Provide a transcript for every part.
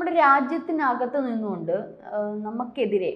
നമ്മുടെ രാജ്യത്തിനകത്ത് നിന്നുകൊണ്ട് നമുക്കെതിരെ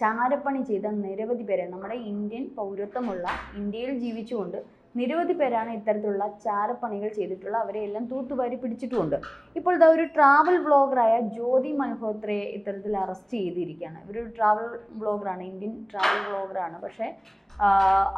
ചാരപ്പണി ചെയ്ത നിരവധി പേരെ നമ്മുടെ ഇന്ത്യൻ പൗരത്വമുള്ള ഇന്ത്യയിൽ ജീവിച്ചുകൊണ്ട് നിരവധി പേരാണ് ഇത്തരത്തിലുള്ള ചാരപ്പണികൾ ചെയ്തിട്ടുള്ള അവരെയെല്ലാം തൂത്തുവാരി പിടിച്ചിട്ടുമുണ്ട്. ഇപ്പോൾ ഇതാ ഒരു ട്രാവൽ വ്ളോഗറായ ജ്യോതി മൽഹോത്രയെ ഇത്തരത്തിൽ അറസ്റ്റ് ചെയ്തിരിക്കുകയാണ്. ഇവരൊരു ട്രാവൽ വ്ളോഗറാണ് ഇന്ത്യൻ ട്രാവൽ വ്ളോഗറാണ് പക്ഷേ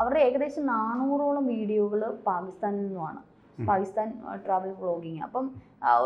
അവരുടെ ഏകദേശം നാനൂറോളം വീഡിയോകൾ പാകിസ്ഥാനിൽ നിന്നുമാണ്. പാകിസ്ഥാൻ ട്രാവൽ വ്ളോഗിങ് അപ്പം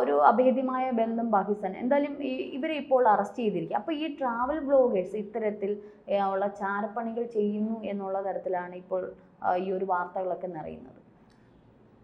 ഒരു അഭേദ്യമായ ബന്ധം പാകിസ്ഥാൻ എന്തായാലും ഈ ഇവരെ ഇപ്പോൾ അറസ്റ്റ് ചെയ്തിരിക്കുക അപ്പോൾ ഈ ട്രാവൽ വ്ളോഗേഴ്സ് ഇത്തരത്തിൽ ഉള്ള ചാരപ്പണികൾ ചെയ്യുന്നു എന്നുള്ള തരത്തിലാണ് ഇപ്പോൾ ഈ ഒരു വാർത്തകളൊക്കെ നിറയുന്നത്.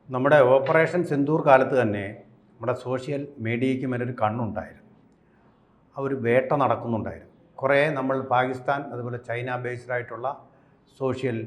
നമ്മുടെ ഓപ്പറേഷൻ സിന്ദൂർ കാലത്ത് തന്നെ നമ്മുടെ സോഷ്യൽ മീഡിയയ്ക്ക് മേലൊരു കണ്ണുണ്ടായിരുന്നു. ആ ഒരു വേട്ട നടക്കുന്നുണ്ടായിരുന്നു. കുറേ നമ്മൾ പാകിസ്ഥാൻ അതുപോലെ ചൈന ബേസ്ഡ് ആയിട്ടുള്ള സോഷ്യൽ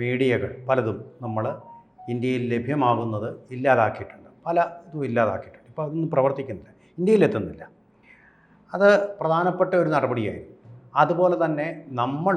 മീഡിയകൾ പലതും നമ്മൾ ഇന്ത്യയിൽ ലഭ്യമാകുന്നത് ഇല്ലാതാക്കിയിട്ടുണ്ട്. പല ഇതും ഇല്ലാതാക്കിയിട്ടുണ്ട്. ഇപ്പോൾ അതൊന്നും പ്രവർത്തിക്കുന്നില്ല. ഇന്ത്യയിലെത്തുന്നില്ല അത് പ്രധാനപ്പെട്ട ഒരു നടപടിയായിരുന്നു. അതുപോലെ തന്നെ നമ്മൾ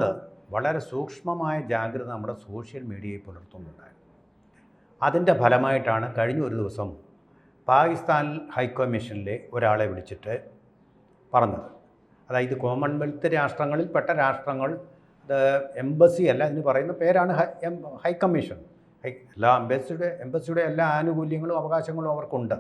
വളരെ സൂക്ഷ്മമായ ജാഗ്രത നമ്മുടെ സോഷ്യൽ മീഡിയയിൽ പുലർത്തുന്നുണ്ടായിരുന്നു. അതിന്റെ ഫലമായിട്ടാണ് കഴിഞ്ഞ ഒരു ദിവസം പാകിസ്ഥാൻ ഹൈക്കമ്മീഷനിലെ ഒരാളെ വിളിച്ചിട്ട് പറഞ്ഞത്. അതായത് കോമൺവെൽത്ത് രാഷ്ട്രങ്ങളിൽപ്പെട്ട രാഷ്ട്രങ്ങൾ എംബസി അല്ല എന്ന് പറയുന്ന പേരാണ് ഹൈ ഹൈക്കമ്മീഷൻ. എല്ലാ എംബസിയുടെ എംബസിയുടെ എല്ലാ ആനുകൂല്യങ്ങളും അവകാശങ്ങളും അവർക്കുണ്ട്.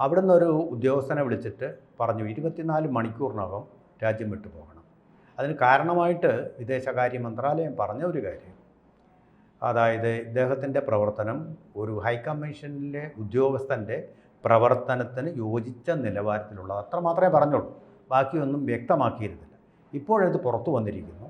അവിടുന്ന് ഒരു ഉദ്യോഗസ്ഥനെ വിളിച്ചിട്ട് പറഞ്ഞു ഇരുപത്തിനാല് മണിക്കൂറിനകം രാജ്യം വിട്ടു പോകണം. അതിന് കാരണമായിട്ട് വിദേശകാര്യ മന്ത്രാലയം പറഞ്ഞ ഒരു കാര്യം. അതായത് ഇദ്ദേഹത്തിന്റെ പ്രവർത്തനം ഒരു ഹൈക്കമ്മീഷനിലെ ഉദ്യോഗസ്ഥന്റെ പ്രവർത്തനത്തിന് യോജിച്ച നിലവാരത്തിലുള്ളത് അത്ര മാത്രമേ പറഞ്ഞുള്ളൂ. ബാക്കിയൊന്നും വ്യക്തമാക്കിയിരുന്നില്ല. ഇപ്പോഴത് പുറത്തു വന്നിരിക്കുന്നു.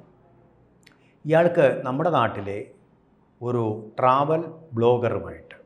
ഇയാൾക്ക് നമ്മുടെ നാട്ടിലെ ഒരു ട്രാവൽ ബ്ലോഗറുമായിട്ട്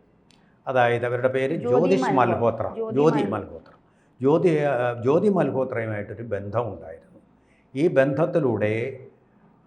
അതായത് അവരുടെ പേര് ജ്യോതിഷ് മൽഹോത്ര. ജ്യോതി മൽഹോത്ര. ജ്യോതി ജ്യോതി മൽഹോത്രയുമായിട്ടൊരു ബന്ധമുണ്ടായിരുന്നു. ഈ ബന്ധത്തിലൂടെ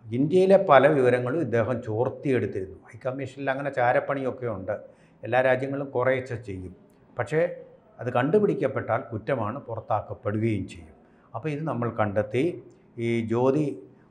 ഇന്ത്യയിലെ പല വിവരങ്ങളും ഇദ്ദേഹം ചോർത്തിയെടുത്തിരുന്നു. ഹൈക്കമ്മീഷനിൽ അങ്ങനെ ചാരപ്പണിയൊക്കെ ഉണ്ട്. എല്ലാ രാജ്യങ്ങളും കുറേശ്ശെ ചെയ്യും. പക്ഷേ അത് കണ്ടുപിടിക്കപ്പെട്ടാൽ കുറ്റമാണ് പുറത്താക്കപ്പെടുകയും ചെയ്യും. അപ്പോൾ ഇത് നമ്മൾ കണ്ടെത്തി ഈ ജ്യോതി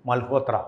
മൽഹോത്ര.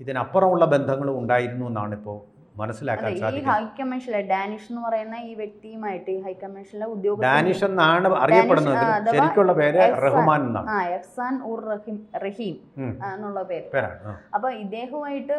ഇതിനപ്പുറമുള്ള ബന്ധങ്ങളും ഉണ്ടായിരുന്നു എന്നാണ് ഇപ്പോൾ മനസ്സിലാക്കാൻ ഈ ഹൈക്കമ്മീഷനിലെ ഡാനിഷ് എന്ന് പറയുന്ന ഈ വ്യക്തിയുമായിട്ട് ഹൈക്കമ്മീഷനിലെ ഉദ്യോഗസ്ഥ ഡാനിഷ് എന്നാണ് അറിയപ്പെടുന്നത്. ശരിക്കുള്ള പേര് റഹ്മാൻ എന്നാണ്. ആ എഹ്സാൻ ഉർ റഹീം റഹീം എന്നുള്ള പേര്. അപ്പൊ ഇദ്ദേഹവുമായിട്ട്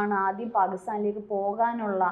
ആണ് ആദ്യം പാകിസ്ഥാനിലേക്ക് പോകാനുള്ള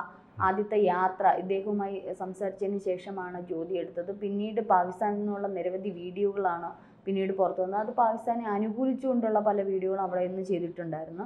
ആദ്യത്തെ യാത്ര. ഇദ്ദേഹവുമായി സംസാരിച്ചതിന് ശേഷമാണ് ജ്യോതി എടുത്തത്. പിന്നീട് പാകിസ്ഥാനിൽ നിന്നുള്ള നിരവധി വീഡിയോകളാണ് പിന്നീട് പുറത്തു വന്നത് അത് പാകിസ്ഥാനെ അനുകൂലിച്ചുകൊണ്ടുള്ള പല വീഡിയോകളും അവിടെ നിന്ന് ചെയ്തിട്ടുണ്ടായിരുന്നു.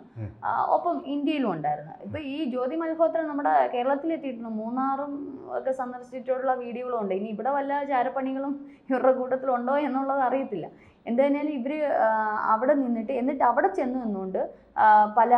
ഒപ്പം ഇന്ത്യയിലും ഉണ്ടായിരുന്നു. ഇപ്പൊ ഈ ജ്യോതി മൽഹോത്ര നമ്മുടെ കേരളത്തിൽ എത്തിയിട്ടുണ്ട് മൂന്നാറും ഒക്കെ സന്ദർശിച്ചിട്ടുള്ള വീഡിയോകളും ഉണ്ട് ഇനി ഇവിടെ വല്ല ചാരപ്പണികളും ഇവരുടെ കൂട്ടത്തിലുണ്ടോ എന്നുള്ളത് അറിയത്തില്ല. എന്തായാലും ഇവർ ഇവർ അവിടെ നിന്നിട്ട് എന്നിട്ട് അവിടെ ചെന്ന് നിന്നുകൊണ്ട് പല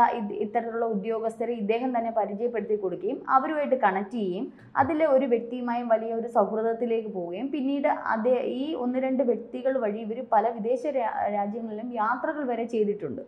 ഇത്തരത്തിലുള്ള ഉദ്യോഗസ്ഥരെ ഇദ്ദേഹം തന്നെ പരിചയപ്പെടുത്തി കൊടുക്കുകയും അവരുമായിട്ട് കണക്ട് ചെയ്യുകയും അതിലെ ഒരു വ്യക്തിയുമായും വലിയ ഒരു സൗഹൃദത്തിലേക്ക് പോവുകയും പിന്നീട് അതേ ഈ ഒന്ന് രണ്ട് വ്യക്തികൾ വഴി ഇവർ പല വിദേശ രാജ്യങ്ങളിലും യാത്രകൾ വരെ ചെയ്തിട്ടുണ്ട്.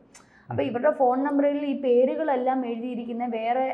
അപ്പോൾ ഇവരുടെ ഫോൺ നമ്പറിൽ ഈ പേരുകളെല്ലാം എഴുതിയിരിക്കുന്ന വേറെ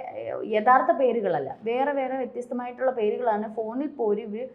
യഥാർത്ഥ പേരുകളല്ല വേറെ വേറെ വ്യത്യസ്തമായിട്ടുള്ള പേരുകളാണ് ഫോണിൽ പോലും ഇവർ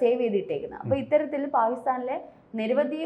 സേവ് ചെയ്തിട്ടേക്കുന്നത്. അപ്പോൾ ഇത്തരത്തിൽ പാകിസ്ഥാനിലെ നിരവധി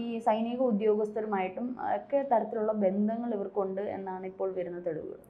ഈ സൈനിക ഉദ്യോഗസ്ഥരുമായിട്ടും ഒക്കെ തരത്തിലുള്ള ബന്ധങ്ങൾ ഇവർക്കുണ്ട് എന്നാണ് ഇപ്പോൾ വരുന്ന തെളിവുകൾ.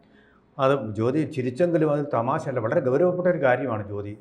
അത് ജ്യോതി ചിരിച്ചെങ്കിലും അത് തമാശയല്ല വളരെ ഗൗരവപ്പെട്ട ഒരു കാര്യമാണ് ജ്യോതി.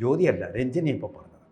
ജ്യോതിയല്ല രഞ്ജിനി ഇപ്പോൾ പറഞ്ഞത്.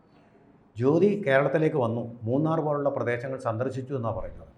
ജ്യോതി കേരളത്തിലേക്ക് വന്നു മൂന്നാർ പോലുള്ള പ്രദേശങ്ങൾ സന്ദർശിച്ചു എന്നാണ് പറയുന്നത്.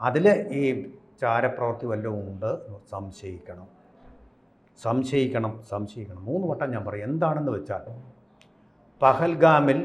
അതിൽ ഈ ചാരപ്രവൃത്തി വല്ലതും ഉണ്ട് സംശയിക്കണം. സംശയിക്കണം സംശയിക്കണം. മൂന്ന് വട്ടം ഞാൻ പറയും എന്താണെന്ന് വെച്ചാൽ പഹൽഗാമിൽ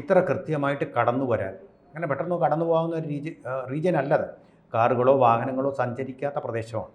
ഇത്ര കൃത്യമായിട്ട് കടന്നു വരാൻ അങ്ങനെ പെട്ടെന്ന് കടന്നു പോകാവുന്ന ഒരു രീതി റീജിയൻ അല്ലത്. കാറുകളോ വാഹനങ്ങളോ സഞ്ചരിക്കാത്ത പ്രദേശമാണ്.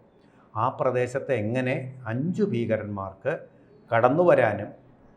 ആ പ്രദേശത്തെ എങ്ങനെ അഞ്ചു ഭീകരന്മാർക്ക് കടന്നു വരാനും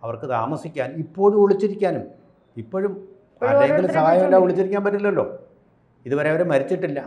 അവർക്ക് താമസിക്കാൻ ഇപ്പോഴും ഒളിച്ചിരിക്കാനും ഇപ്പോഴും ആരെങ്കിലും സഹായമില്ല ഒളിച്ചിരിക്കാൻ പറ്റില്ലല്ലോ. ഇതുവരെ അവർ മരിച്ചിട്ടില്ല.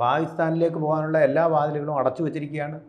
പാകിസ്ഥാനിലേക്ക് പോകാനുള്ള എല്ലാ വാതിലുകളും അടച്ചു വെച്ചിരിക്കുകയാണ്.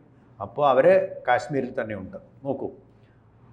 അപ്പോൾ അവർ കാശ്മീരിൽ തന്നെ ഉണ്ട്. നോക്കൂ.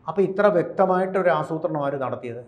അപ്പോൾ ഇത്ര വ്യക്തമായിട്ടൊരു ആസൂത്രണം ആര് നടത്തിയത്?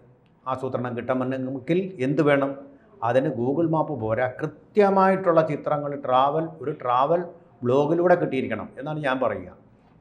ആസൂത്രണം കിട്ടണമെങ്കിൽ എന്ത് വേണം? അതിന് ഗൂഗിൾ മാപ്പ് പോരാ. കൃത്യമായിട്ടുള്ള ചിത്രങ്ങൾ ട്രാവൽ ഒരു ട്രാവൽ ബ്ലോഗിലൂടെ കിട്ടിയിരിക്കണം എന്നാണ് ഞാൻ പറയുക.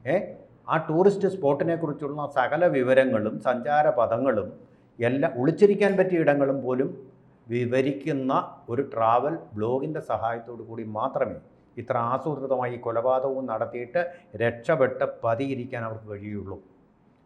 ഏ? ആ ടൂറിസ്റ്റ് സ്പോട്ടിനെ കുറിച്ചുള്ള സകല വിവരങ്ങളും സഞ്ചാര പദങ്ങളും എല്ലാം ഒളിച്ചിരിക്കാൻ പറ്റിയ ഇടങ്ങളും പോലും വിവരിക്കുന്ന ഒരു ട്രാവൽ ബ്ലോഗിന്റെ സഹായത്തോടു കൂടി മാത്രമേ ഇത്ര ആസൂത്രിതമായി കൊലപാതകവും നടത്തിയിട്ട് രക്ഷപ്പെട്ട് പതിയിരിക്കാൻ അവർക്ക് കഴിയുള്ളൂ.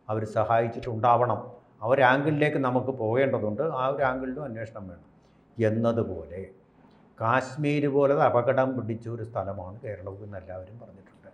അവർ സഹായിച്ചിട്ടുണ്ടാവണം. ആ ഒരു ആംഗിളിലേക്ക് നമുക്ക് പോകേണ്ടതുണ്ട്. ആ ഒരു ആംഗിളിലും അന്വേഷണം വേണം. എന്നതുപോലെ കാശ്മീർ പോലെ അപകടം പിടിച്ച ഒരു സ്ഥലമാണ് കേരളവും എന്ന് എല്ലാവരും പറഞ്ഞിട്ടുണ്ട്.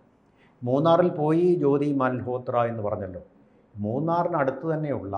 മൂന്നാറിൽ പോയി ജ്യോതി മൽഹോത്ര എന്ന് പറഞ്ഞല്ലോ. മൂന്നാറിനടുത്ത് തന്നെയുള്ള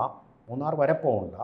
മൂന്നാർ വരെ പോകണ്ട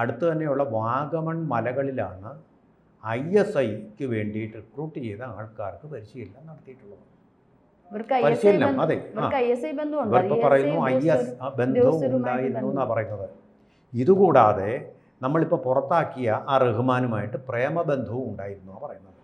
അടുത്ത് തന്നെയുള്ള വാഗമൺ മലകളിലാണ് ഐ എസ് ഐക്ക് വേണ്ടിയിട്ട് റിക്രൂട്ട് ചെയ്ത ആൾക്കാർക്ക് പരിശീലനം നടത്തിയിട്ടുള്ളത്. പരിശീലനം അതെ ഇപ്പോൾ ഇവർക്ക് പറയുന്നു ഐ എസ് ബന്ധവും ഉണ്ടായിരുന്നു എന്നാണ് പറയുന്നത്. ഇതുകൂടാതെ നമ്മളിപ്പോൾ പുറത്താക്കിയ ആ റഹ്മാനുമായിട്ട് പ്രേമബന്ധവും ഉണ്ടായിരുന്നു എന്നാണ് പറയുന്നത്.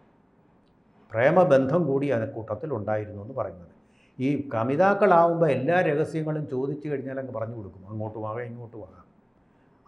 പ്രേമബന്ധം കൂടി അത് കൂട്ടത്തിൽ ഉണ്ടായിരുന്നു എന്ന് പറയുന്നത്. ഈ കമിതാക്കളാവുമ്പോൾ എല്ലാ രഹസ്യങ്ങളും ചോദിച്ചു കഴിഞ്ഞാൽ അങ്ങ് പറഞ്ഞു കൊടുക്കും. അങ്ങോട്ട് വാങ്ങാം ഇങ്ങോട്ട് പോകാം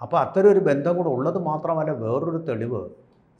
അപ്പോൾ അത്തരം ഒരു ബന്ധം കൂടെ ഉള്ളത് മാത്രമല്ല വേറൊരു തെളിവ്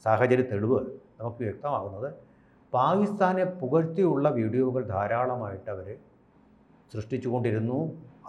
സാഹചര്യ തെളിവ് നമുക്ക് വ്യക്തമാകുന്നത്. പാകിസ്ഥാനെ പുകഴ്ത്തിയുള്ള വീഡിയോകൾ ധാരാളമായിട്ട് അവർ സൃഷ്ടിച്ചുകൊണ്ടിരുന്നു.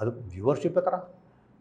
അത് വ്യൂവർഷിപ്പ് എത്ര?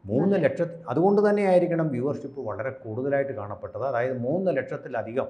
മൂന്ന് ലക്ഷ അതുകൊണ്ട് തന്നെ ആയിരിക്കണം വ്യൂവർഷിപ്പ് വളരെ കൂടുതലായിട്ട് കാണപ്പെട്ടത്. അതായത് മൂന്ന് ലക്ഷത്തിലധികം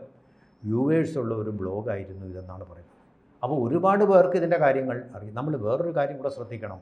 വ്യൂവേഴ്സ് ഉള്ള ഒരു ബ്ലോഗായിരുന്നു ഇതെന്നാണ് പറയുന്നത്. അപ്പോൾ ഒരുപാട് പേർക്ക് ഇതിന്റെ കാര്യങ്ങൾ അറിയാം. നമ്മൾ വേറൊരു കാര്യം കൂടെ ശ്രദ്ധിക്കണം.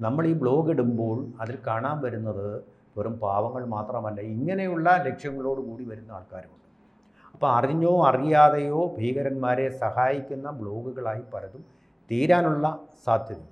നമ്മൾ ഈ ബ്ലോഗ് ഇടുമ്പോൾ അതിൽ കാണാൻ വരുന്നത് വെറും പാവങ്ങൾ മാത്രമല്ല ഇങ്ങനെയുള്ള ലക്ഷ്യങ്ങളോട് കൂടി വരുന്ന ആൾക്കാരുമുണ്ട്. അപ്പോൾ അറിഞ്ഞോ അറിയാതെയോ ഭീകരന്മാരെ സഹായിക്കുന്ന ബ്ലോഗുകളായി പലതും തീരാനുള്ള സാധ്യതയുണ്ട്.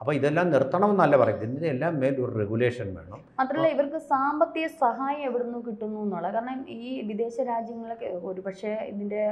അപ്പോൾ ഇതെല്ലാം നിർത്തണമെന്നല്ല പറയുന്നത്. ഇതിന്റെ എല്ലാം മേൽ ഒരു റെഗുലേഷൻ വേണം. മാത്രമല്ല ഇവർക്ക് സാമ്പത്തിക സഹായം എവിടെ നിന്ന് കിട്ടുന്നു എന്നുള്ള കാരണം ഈ വിദേശ രാജ്യങ്ങളൊക്കെ ഒരുപക്ഷെ ഇതിന്റെ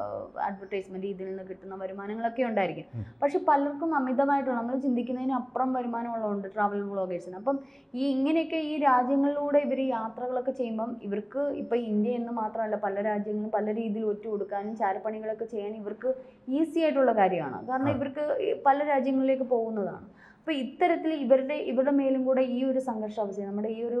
അഡ്വർടൈസ്മെന്റ് ഇതിൽ നിന്ന് കിട്ടുന്ന വരുമാനങ്ങളൊക്കെ ഉണ്ടായിരിക്കും. പക്ഷെ പലർക്കും അമിതമായിട്ടുള്ള നമ്മൾ ചിന്തിക്കുന്നതിന് അപ്പുറം വരുമാനമുള്ളതുണ്ട് ട്രാവൽ വ്ളോഗേഴ്സിന് അപ്പം ഈ ഇങ്ങനെയൊക്കെ ഈ രാജ്യങ്ങളിലൂടെ ഇവർ യാത്രകളൊക്കെ ചെയ്യുമ്പം ഇവർക്ക് ഇപ്പൊ ഇന്ത്യ എന്ന് മാത്രമല്ല പല രാജ്യങ്ങളും പല രീതിയിൽ ഒറ്റ കൊടുക്കാനും ചാരപ്പണികളൊക്കെ ചെയ്യാൻ ഇവർക്ക് ഈസി ആയിട്ടുള്ള കാര്യമാണ്. കാരണം ഇവർക്ക് പല രാജ്യങ്ങളിലേക്ക് പോകുന്നതാണ്. അപ്പോൾ ഇത്തരത്തിൽ ഇവരുടെ ഇവരുടെ മേലും കൂടെ ഈ ഒരു സംഘർഷാവസ്ഥ നമ്മുടെ ഈ ഒരു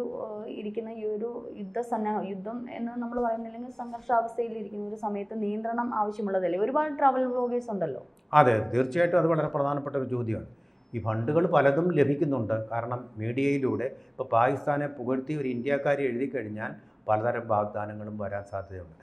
ഇരിക്കുന്ന ഈ ഒരു യുദ്ധ യുദ്ധസന്ന യുദ്ധം എന്ന് നമ്മൾ പറയുന്നില്ലെങ്കിൽ സംഘർഷാവസ്ഥയിൽ ഇരിക്കുന്ന ഒരു സമയത്ത് നിയന്ത്രണം ആവശ്യമുള്ളതല്ലേ? ഒരുപാട് ട്രാവൽ വ്ളോഗേഴ്സ് ഉണ്ടല്ലോ. അതെ തീർച്ചയായിട്ടും അത് വളരെ പ്രധാനപ്പെട്ട ഒരു ചോദ്യമാണ്. ഈ ഫണ്ടുകൾ പലതും ലഭിക്കുന്നുണ്ട്. കാരണം മീഡിയയിലൂടെ ഇപ്പോൾ പാകിസ്ഥാനെ പുകഴ്ത്തി ഒരു ഇന്ത്യക്കാരി എഴുതി കഴിഞ്ഞാൽ പലതരം വാഗ്ദാനങ്ങളും വരാൻ സാധ്യതയുണ്ട്.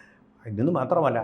ഇതെന്ന് മാത്രമല്ല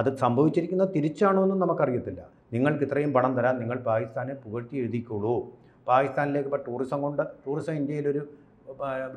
അത് സംഭവിച്ചിരിക്കുന്നത് തിരിച്ചാണോ എന്നും നമുക്കറിയത്തില്ല. നിങ്ങൾക്ക് ഇത്രയും പണം തരാൻ നിങ്ങൾ പാകിസ്ഥാനെ പുകഴ്ത്തി എഴുതിക്കോളൂ. പാകിസ്ഥാനിലേക്ക് ഇപ്പോൾ ടൂറിസം കൊണ്ട് ടൂറിസം ഇന്ത്യയിലൊരു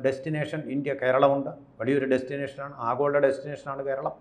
ഡെസ്റ്റിനേഷൻ ഇന്ത്യ കേരളമുണ്ട്. വലിയൊരു ഡെസ്റ്റിനേഷനാണ് ആഗോള ഡെസ്റ്റിനേഷനാണ് കേരളം.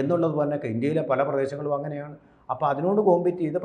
എന്നുള്ളത് പോലെ ഇന്ത്യയിലെ പല പ്രദേശങ്ങളും അങ്ങനെയാണ്. അപ്പോൾ അതിനോട് കോമ്പീറ്റ് ചെയ്ത്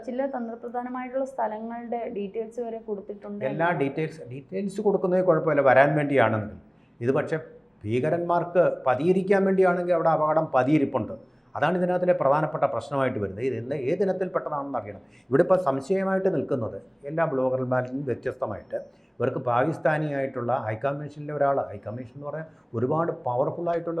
ചില തന്ത്രപ്രധാനമായിട്ടുള്ള സ്ഥലങ്ങളുടെ ഡീറ്റെയിൽസ് വരെ കൊടുത്തിട്ടുണ്ട് എല്ലാ ഡീറ്റെയിൽസ് ഡീറ്റെയിൽസ് കൊടുക്കുന്നതിൽ കുഴപ്പമില്ല. വരാൻ വേണ്ടിയാണെങ്കിൽ ഇത് പക്ഷേ ഭീകരന്മാർക്ക് പതിയിരിക്കാൻ വേണ്ടിയാണെങ്കിൽ അവിടെ അപകടം പതിയിരിപ്പുണ്ട്. അതാണ് ഇതിനകത്തിലെ പ്രധാനപ്പെട്ട പ്രശ്നമായിട്ട് വരുന്നത്. ഇത് എന്ന് ഏത് ഇനത്തിൽപ്പെട്ടതാണെന്ന് അറിയണം. ഇവിടെ ഇപ്പോൾ സംശയമായിട്ട് നിൽക്കുന്നത് എല്ലാ ബ്ലോഗർമാരിൽ നിന്നും വ്യത്യസ്തമായിട്ട് ഇവർക്ക് പാകിസ്ഥാനിയായിട്ടുള്ള ഹൈക്കമ്മീഷനിലെ ഒരാൾ ഹൈക്കമ്മീഷൻ എന്ന് പറയാൻ ഒരുപാട് പവർഫുള്ളായിട്ടുള്ള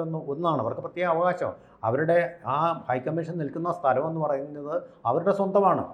ഒന്ന് ഒന്നാണ്. അവർക്ക് പ്രത്യേക അവകാശം. അവരുടെ ആ ഹൈക്കമ്മീഷൻ നിൽക്കുന്ന സ്ഥലം എന്ന് പറയുന്നത് അവരുടെ സ്വന്തമാണ്.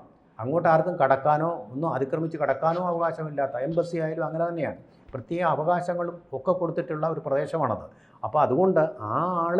അങ്ങോട്ട് ആർക്കും കടക്കാനോ ഒന്നും അതിക്രമിച്ച് കടക്കാനോ അവകാശമില്ലാത്ത എംബസി ആയാലും അങ്ങനെ തന്നെയാണ്. പ്രത്യേക അവകാശങ്ങളും ഒക്കെ കൊടുത്തിട്ടുള്ള ഒരു പ്രദേശമാണത്. അപ്പോൾ അതുകൊണ്ട് ആ ആൾ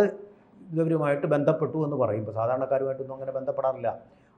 ഇവരുമായിട്ട് ബന്ധപ്പെട്ടു എന്ന് പറയുമ്പോൾ സാധാരണക്കാരുമായിട്ടൊന്നും അങ്ങനെ ബന്ധപ്പെടാറില്ല.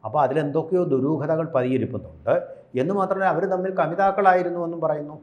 അപ്പോൾ അതിലെന്തൊക്കെയോ ദുരൂഹതകൾ പതിയിരിപ്പുന്നുണ്ട്. എന്ന് മാത്രമല്ല അവർ തമ്മിൽ കമിതാക്കളായിരുന്നു എന്നും പറയുന്നു.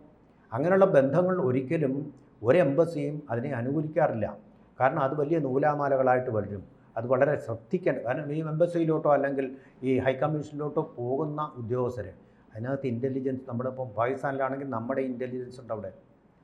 അങ്ങനെയുള്ള ബന്ധങ്ങൾ ഒരിക്കലും ഒരു എംബസിയും അതിനെ അനുകൂലിക്കാറില്ല. കാരണം അത് വലിയ നൂലാമാലകളായിട്ട് വരും. അത് വളരെ ശ്രദ്ധിക്കേണ്ട കാരണം ഈ എംബസിയിലോട്ടോ അല്ലെങ്കിൽ ഈ ഹൈക്കമ്മീഷനിലോട്ടോ പോകുന്ന ഉദ്യോഗസ്ഥർ അതിനകത്ത് ഇന്റലിജൻസ് നമ്മളിപ്പം പാകിസ്ഥാനിലാണെങ്കിൽ നമ്മുടെ ഇന്റലിജൻസ് ഉണ്ട് അവിടെ.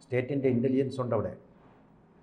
സ്റ്റേറ്റിന്റെ ഇന്റലിജൻസ് ഉണ്ട് അവിടെ.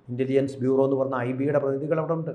ഇന്റലിജൻസ് ബ്യൂറോ എന്ന് പറഞ്ഞ ഐ ബിയുടെ പ്രതിനിധികൾ അവിടെ ഉണ്ട്.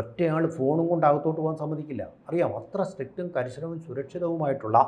ഒറ്റയാൾ ഫോണും കൊണ്ട് അകത്തോട്ട് പോകാൻ സമ്മതിക്കില്ല. അറിയാം അത്ര സ്ട്രിക്റ്റും കർശനവും സുരക്ഷിതവുമായിട്ടുള്ള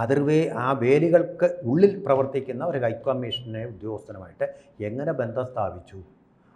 അതിർവേ ആ വേലികൾക്ക് ഉള്ളിൽ പ്രവർത്തിക്കുന്ന ഒരു ഹൈക്കമ്മീഷനെ ഉദ്യോഗസ്ഥനുമായിട്ട് എങ്ങനെ ബന്ധം സ്ഥാപിച്ചു?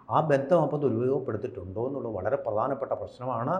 ആ ബന്ധം അപ്പോൾ ദുരുപയോഗപ്പെടുത്തിയിട്ടുണ്ടോ എന്നുള്ളത് വളരെ പ്രധാനപ്പെട്ട പ്രശ്നമാണ്.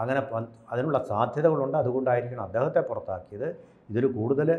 അങ്ങനെ അതിനുള്ള സാധ്യതകളുണ്ട്. അതുകൊണ്ടായിരിക്കണം അദ്ദേഹത്തെ പുറത്താക്കിയത്. ഇതിൽ കൂടുതൽ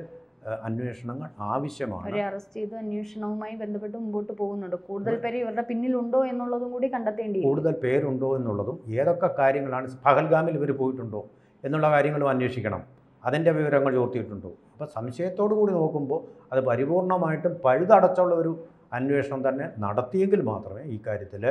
അന്വേഷണങ്ങൾ ആവശ്യമാണ്. അവരെ അറസ്റ്റ് ചെയ്ത് അന്വേഷണവുമായി ബന്ധപ്പെട്ട് മുമ്പോട്ട് പോകുന്നുണ്ട്. കൂടുതൽ പേര് ഇവരുടെ പിന്നിലുണ്ടോ എന്നുള്ളതും കൂടി കണ്ടെത്തേണ്ടി കൂടുതൽ പേരുണ്ടോ എന്നുള്ളതും ഏതൊക്കെ കാര്യങ്ങളാണ് പഹൽഗാമിൽ ഇവർ പോയിട്ടുണ്ടോ എന്നുള്ള കാര്യങ്ങളും അന്വേഷിക്കണം. അതിന്റെ വിവരങ്ങൾ ചോർത്തിയിട്ടുണ്ടോ? അപ്പോൾ സംശയത്തോടു കൂടി നോക്കുമ്പോൾ അത് പരിപൂർണമായിട്ടും പഴുതടച്ചുള്ള ഒരു അന്വേഷണം തന്നെ നടത്തിയെങ്കിൽ മാത്രമേ ഈ കാര്യത്തിൽ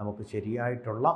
നമുക്ക് ശരിയായിട്ടുള്ള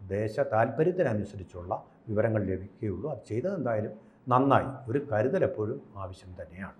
ദേശ താല്പര്യത്തിനനുസരിച്ചുള്ള വിവരങ്ങൾ ലഭിക്കുകയുള്ളൂ. അത് ചെയ്തത് എന്തായാലും നന്നായി. ഒരു കരുതൽ എപ്പോഴും ആവശ്യം തന്നെയാണ്.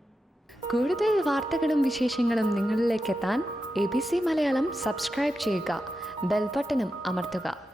കൂടുതൽ വാർത്തകളും വിശേഷങ്ങളും നിങ്ങളിലേക്ക് എത്താൻ A B C Malayalam subscribe ചെയ്യുക. ബെൽബട്ടനും അമർത്തുക.